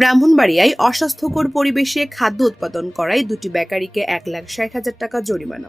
ব্রাহ্মণবাড়িয়ায় অস্বাস্থ্যকর পরিবেশে খাদ্য উৎপাদন করায় দুটি বেকারিকে এক লাখ ষাট হাজার টাকা জরিমানা।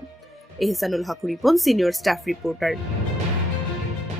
Ehsanul Haque Ripon, senior staff reporter.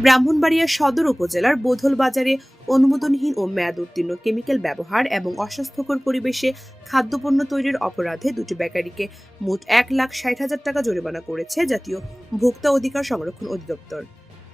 Brahmanbaria Sadar উপজেলার বোধল বাজারে অনুমোদনহীন ও মেয়াদ উত্তীর্ণ কেমিক্যাল ব্যবহার এবং অস্বাস্থ্যকর পরিবেশে খাদ্যপণ্য তৈরির অপরাধে দুটি বেকারিকে মোট এক লাখ ষাট হাজার টাকা জরিমানা করেছে জাতীয় ভোক্তা অধিকার সংরক্ষণ অধিদপ্তর।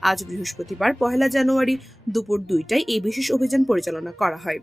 আজ বৃহস্পতিবার, পহেলা জানুয়ারি দুপুর দুইটায় এই বিশেষ অভিযান পরিচালনা করা হয়।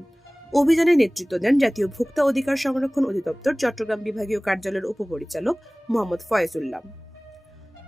অভিযানে নেতৃত্ব দেন জাতীয় ভোক্তা অধিকার সংরক্ষণ অধিদপ্তর চট্টগ্রাম বিভাগীয় কার্যালয়ের উপপরিচালক মোহাম্মদ ফয়েজুল্লাহ।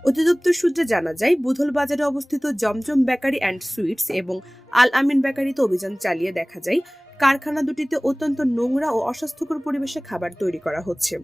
অধিদপ্তর সূত্রে জানা যায়, বুধল বাজারে অবস্থিত জমজম বেকারি অ্যান্ড সুইটস এবং আল আমিন বেকারিতে অভিযান চালিয়ে দেখা যায়, কারখানা দুটিতে অত্যন্ত নোংরা ও অস্বাস্থ্যকর পরিবেশে খাবার তৈরি করা হচ্ছে।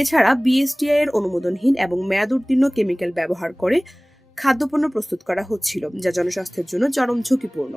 এছাড়া বিএসটিআই এর অনুমোদনহীন এবং মেয়াদ উত্তীর্ণ কেমিক্যাল ব্যবহার করে খাদ্যপণ্য প্রস্তুত করা হচ্ছিল, যা জনস্বাস্থ্যের জন্য চরম ঝুঁকিপূর্ণ।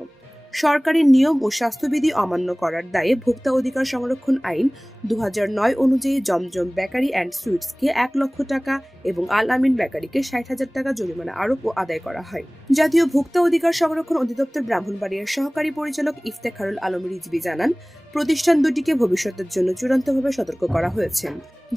সরকারি নিয়ম ও স্বাস্থ্যবিধি অমান্য করার দায়ে ভোক্তা অধিকার সংরক্ষণ আইন দু নয় অনুযায়ী জমজম বেকারি অ্যান্ড সুইটসকে এক লক্ষ টাকা এবং আল আমিন বেকারিকে ষাট হাজার টাকা জরিমানা আরোপ ও আদায় করা হয়। জাতীয় ভোক্তা অধিকার সংরক্ষণ অধিদপ্তর ব্রাহ্মণবাড়িয়ার সহকারী পরিচালক ইফতেখারুল আলম রিজবি জানান, প্রতিষ্ঠান দুটিকে ভবিষ্যতের জন্য চূড়ান্তভাবে সতর্ক করা হয়েছে।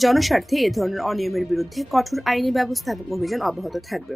জনস্বার্থে এ ধরনের অনিয়মের বিরুদ্ধে কঠোর আইনি ব্যবস্থা এবং অভিযান অব্যাহত থাকবে।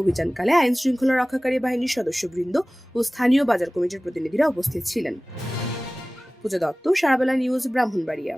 অভিযানকালে আইন শৃঙ্খলা রক্ষাকারী বাহিনীর সদস্যবৃন্দ ও স্থানীয় বাজার কমিটির প্রতিনিধিরা উপস্থিত ছিলেন। পূজা দত্ত, সারাবেলা নিউজ, ব্রাহ্মণবাড়িয়া।